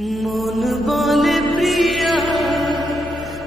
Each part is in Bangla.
মন বলে প্রিয়া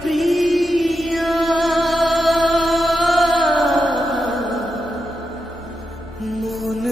প্রিয়া। মন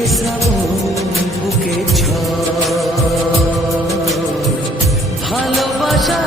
রেখে ভালোবাসা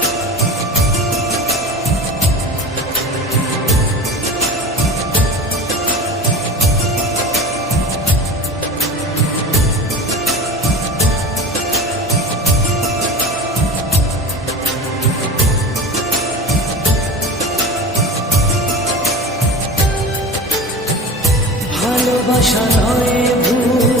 ভাষা নয় ভুল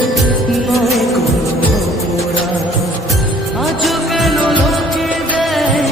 নয় কোনো অপরাধ আজ কেন লোকে দেয়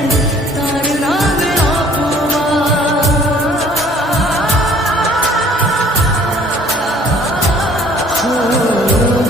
তার নামে অপমান?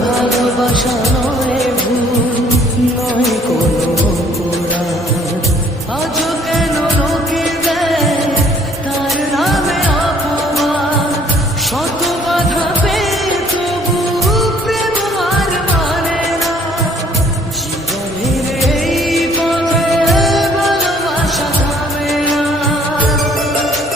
ভালোবাসা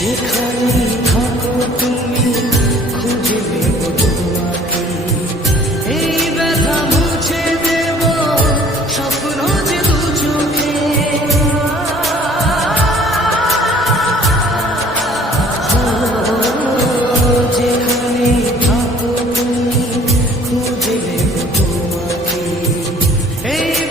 Take her.